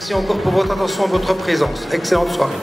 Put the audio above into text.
Merci encore pour votre attention et votre présence. Excellente soirée.